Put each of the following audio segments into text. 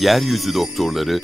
yeryüzü doktorları,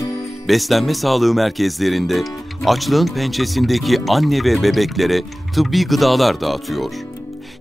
beslenme sağlığı merkezlerinde açlığın pençesindeki anne ve bebeklere tıbbi gıdalar dağıtıyor.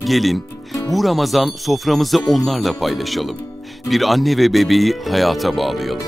Gelin bu Ramazan soframızı onlarla paylaşalım. Bir anne ve bebeği hayata bağlayalım.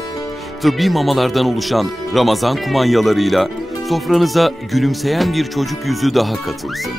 Tıbbi mamalardan oluşan Ramazan kumanyalarıyla sofranıza gülümseyen bir çocuk yüzü daha katılsın.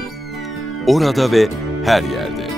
Orada ve her yerde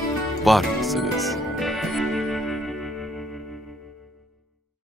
var mısınız?